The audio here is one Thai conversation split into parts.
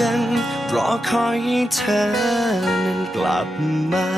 ยังรอคอยให้เธอนั้นกลับมา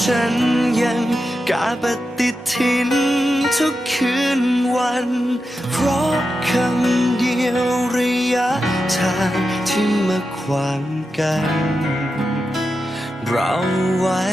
ฉันยังกาปฏิทินทุกคืนวัน เพราะคำเดียวระยะทางที่มาขวางกัน เราไว้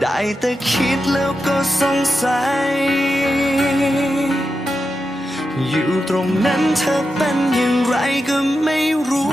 ได้แต่คิดแล้วก็สงสัย รงนั้นเธอเป็นอย่างไรก็ไม่รู้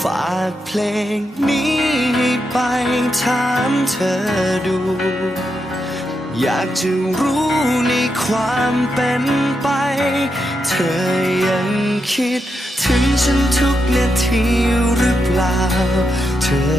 ฝากเพลงนี้ให้ไปถามเธอดู อยากจะรู้ในความเป็นไป เธอยังคิดถึงฉันทุกนาทีหรือเปล่า เธอ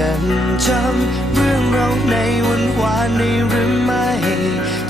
ยังจำเรื่องเราในวันวานในหรือไม่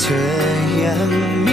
เธอยัง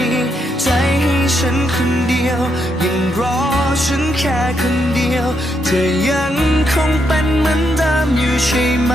แค่คนเดียว เธอยังคงเป็นเหมือนเดิมอยู่ใช่ไหม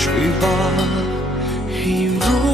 ช่วยบอกให้รู้